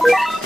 Bye.